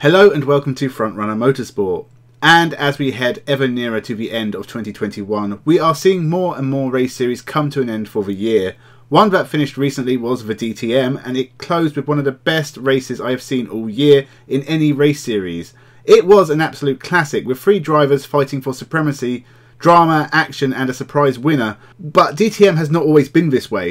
Hello and welcome to Frontrunner Motorsport. And as we head ever nearer to the end of 2021, we are seeing more and more race series come to an end for the year. One that finished recently was the DTM, and it closed with one of the best races I have seen all year in any race series. It was an absolute classic, with three drivers fighting for supremacy, drama, action, and a surprise winner. But DTM has not always been this way,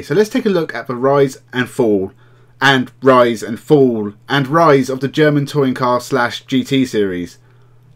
so let's take a look at the rise and fall and rise and fall and rise of the German touring car slash GT series.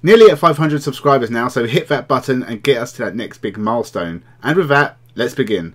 Nearly at 500 subscribers now, so hit that button and get us to that next big milestone. And with that, let's begin.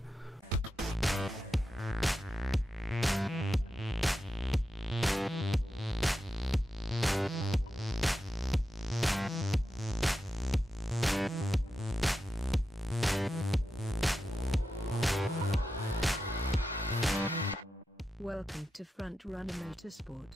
Welcome to Front Runner Motorsport.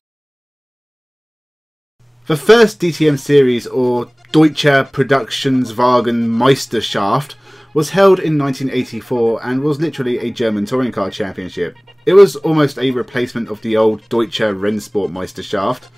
The first DTM series, or Deutscher Produktionswagen Meisterschaft, was held in 1984 and was literally a German touring car championship. It was almost a replacement of the old Deutsche Rennsport Meisterschaft,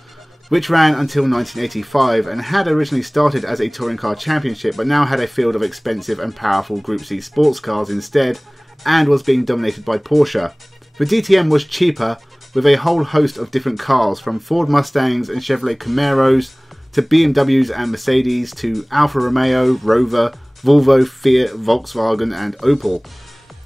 which ran until 1985 and had originally started as a touring car championship but now had a field of expensive and powerful Group C sports cars instead and was being dominated by Porsche. The DTM was cheaper with a whole host of different cars from Ford Mustangs and Chevrolet Camaros to BMWs and Mercedes to Alfa Romeo, Rover, Volvo, Fiat, Volkswagen and Opel.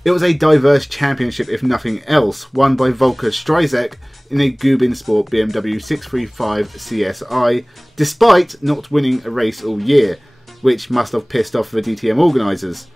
It was a diverse championship if nothing else, won by Volker Strycek in a Gubin Sport BMW 635 CSI, despite not winning a race all year, which must have pissed off the DTM organisers.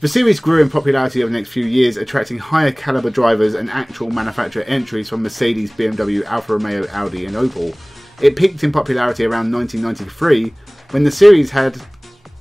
The series grew in popularity over the next few years, attracting higher caliber drivers and actual manufacturer entries from Mercedes, BMW, Alfa Romeo, Audi, and Opel. It peaked in popularity around 1993 when the series had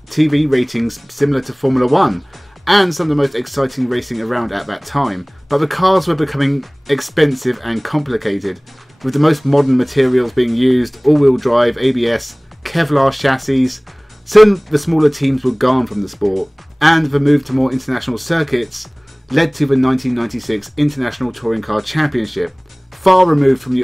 TV ratings similar to Formula One and some of the most exciting racing around at that time. But the cars were becoming expensive and complicated, with the most modern materials being used all wheel drive, ABS, Kevlar chassis. Soon the smaller teams were gone from the sport, and the move to more international circuits led to the 1996 International Touring Car Championship, far removed from the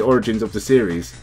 origins of the series.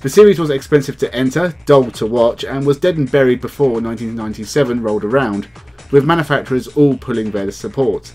The series was expensive to enter, dull to watch, and was dead and buried before 1997 rolled around, with manufacturers all pulling their support.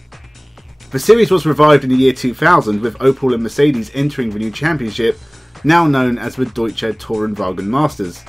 The series was revived in the year 2000 with Opel and Mercedes entering the new championship, now known as the Deutsche Tourenwagen Masters.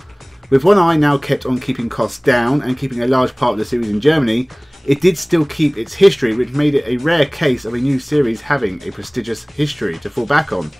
With one eye now kept on keeping costs down and keeping a large part of the series in Germany, it did still keep its history, which made it a rare case of a new series having a prestigious history to fall back on.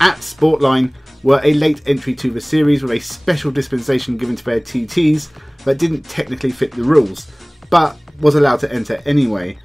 Abt Sportsline were a late entry to the series with a special dispensation given to their TTs that didn't technically fit the rules, but was allowed to enter anyway.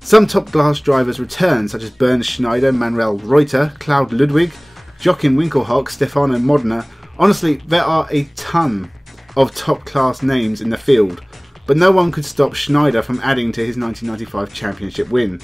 Some top class drivers returned, such as Bernd Schneider, Manuel Reuter, Klaus Ludwig, Joachim Winkelhock, Stefano Modena. Honestly, there are a ton of top class names in the field, but no one could stop Schneider from adding to his 1995 championship win.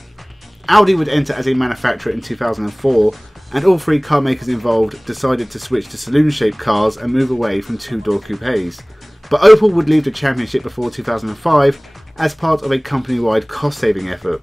Audi would enter as a manufacturer in 2004, and all three car makers involved decided to switch to saloon shaped cars and move away from two door coupes. But Opel would leave the championship before 2005 as part of a company wide cost saving effort.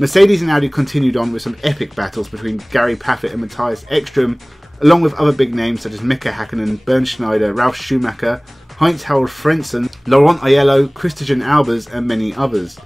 Mercedes and Audi continued on with some epic battles between Gary Paffett and Mattias Ekstrom, along with other big names such as Mika Hakkinen, Bernd Schneider, Ralf Schumacher, Heinz Harald Frentzen, Laurent Aiello, Christijan Albers, and many others.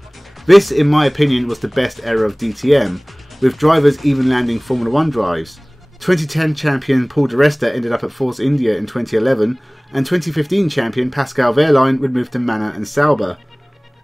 This, in my opinion, was the best era of DTM, with drivers even landing Formula 1 drives. 2010 champion Paul di Resta ended up at Force India in 2011, and 2015 champion Pascal Wehrlein would move to Manor and Sauber.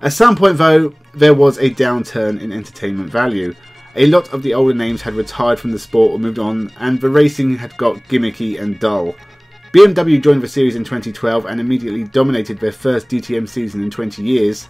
At some point, though, there was a downturn in entertainment value. A lot of the older names had retired from the sport or moved on, and the racing had got gimmicky and dull. BMW joined the series in 2012 and immediately dominated their first DTM season in 20 years.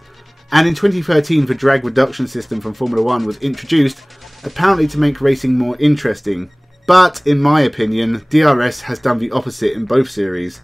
And in 2013, the drag reduction system from Formula 1 was introduced, apparently to make racing more interesting. But, in my opinion, DRS has done the opposite in both series.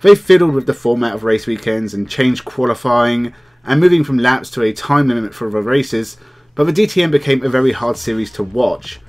They fiddled with the format of race weekends and changed qualifying and moving from laps to a time limit for the races, but the DTM became a very hard series to watch.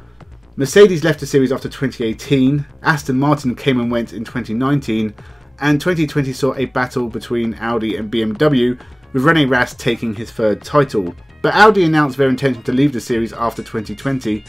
Mercedes left the series after 2018, Aston Martin came and went in 2019, and 2020 saw a battle between Audi and BMW, with Rene Rast taking his third title. But Audi announced their intention to leave the series after 2020,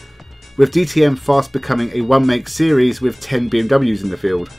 with DTM fast becoming a one make series with 10 BMWs in the field.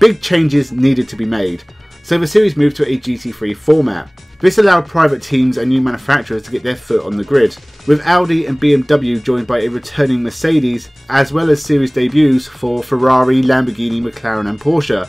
Big changes needed to be made, so the series moved to a GT3 format. This allowed private teams and new manufacturers to get their foot on the grid, with Audi and BMW joined by a returning Mercedes, as well as series debuts for Ferrari, Lamborghini, McLaren and Porsche.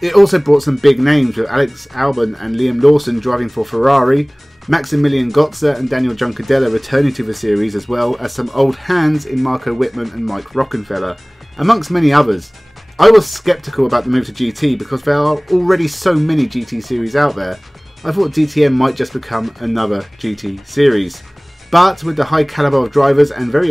It also brought some big names with Alex Albon and Liam Lawson driving for Ferrari, Maximilian Gotz and Daniel Juncadella returning to the series as well as some old hands in Marco Wittmann and Mike Rockenfeller, amongst many others. I was sceptical about the move to GT because there are already so many GT series out there. I thought DTM might just become another GT series. But with the high caliber of drivers and very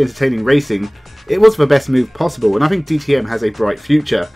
entertaining racing, it was the best move possible and I think DTM has a bright future.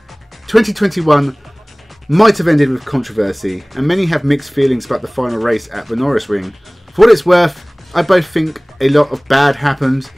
2021 might have ended with controversy, and many have mixed feelings about the final race at the Norisring. For what it's worth, I both think a lot of bad happened,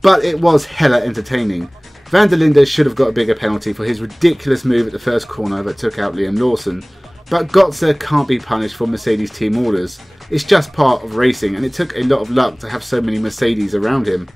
but it was hella entertaining. Van der Linde should have got a bigger penalty for his ridiculous move at the first corner that took out Liam Lawson, but Gotz can't be punished for Mercedes team orders. It's just part of racing, and it took a lot of luck to have so many Mercedes around him.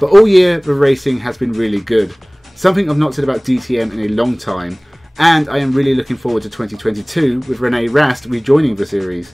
But all year, the racing has been really good. Something I've not said about DTM in a long time, and I am really looking forward to 2022 with Rene Rast rejoining the series.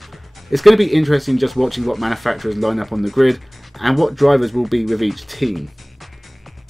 It's going to be interesting just watching what manufacturers line up on the grid and what drivers will be with each team.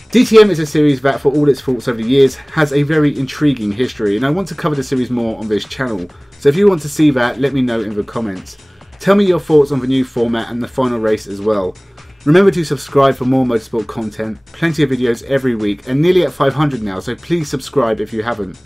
DTM is a series that, for all its faults over the years, has a very intriguing history, and I want to cover the series more on this channel. So if you want to see that, let me know in the comments. Tell me your thoughts on the new format and the final race as well. Remember to subscribe for more motorsport content, plenty of videos every week, and nearly at 500 now, so please subscribe if you haven't.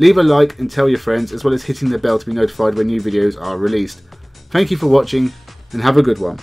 Leave a like and tell your friends as well as hitting the bell to be notified when new videos are released. Thank you for watching and have a good one.